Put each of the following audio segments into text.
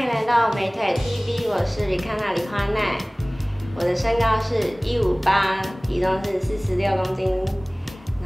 欢迎来到美腿 TV，我是李康娜李花奈，我的身高是一五八，体重是四十六公斤，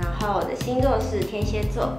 然后我的星座是天蝎座。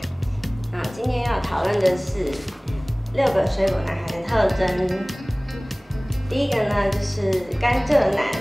那今天要讨论的是六个水果男孩的特征。第一个呢就是甘蔗男，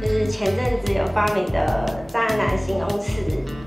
就是前阵子有发明的渣男形容词，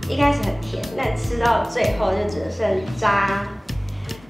一开始很甜，但吃到最后就只剩渣。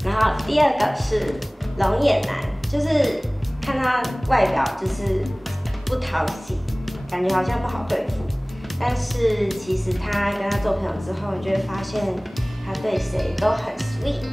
然后第二个是龙眼男，就是看他外表就是不讨喜，感觉好像不好对付，但是其实他跟他做朋友之后，你就会发现他对谁都很 sweet。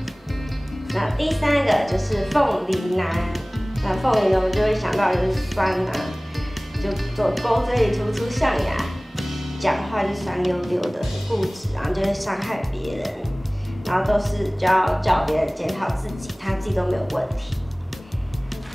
那第三个就是凤梨男，那凤梨呢，我们就会想到就是酸啊，就左勾嘴里突出象牙，讲话就酸溜溜的，很固执，然后就会伤害别人。然后都是就要叫别人检讨自己，他自己都没有问题。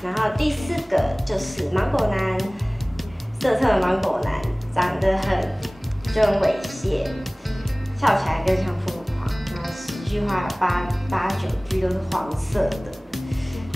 然后第四个就是芒果男，色色的芒果男，长得很就很猥亵，笑起来更像疯狂。然后十句话八八九句都是黄色的。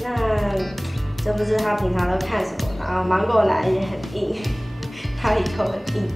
那真不知他平常都看什么。然后芒果男也很硬，他里头很硬。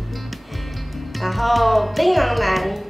然后槟榔男。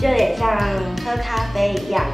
就有点像喝咖啡一样，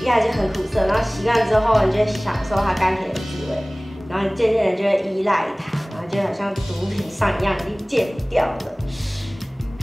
一开始很苦涩，然后习惯之后，你就享受它甘甜的滋味，然后你渐渐的就会依赖它，然后就好像毒品上一样，已经戒不掉了。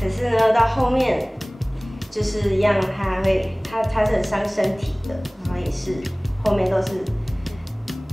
可是呢，到后面就是一样，它会，它它是很伤身体的，然后也是后面都是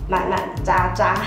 满满的渣渣。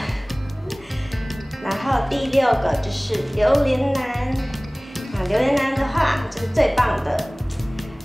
然后第六个就是榴莲男，啊，榴莲男的话就是最棒的。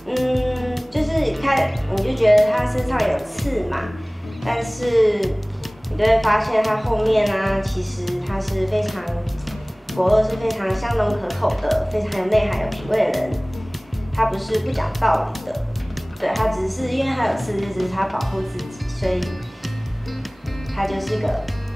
嗯，就是他，你就觉得他身上有刺嘛，但是你就会发现他后面呢，其实他是非常果肉是非常香浓可口的，非常有内涵、有品味的人。他不是不讲道理的，对他只是因为他有刺，只是他保护自己，所以他就是一个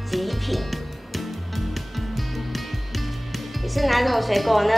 极品。你是哪种水果呢？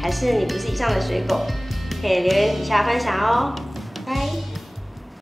还是你不是以上的水果？可以留言底下分享哦。拜。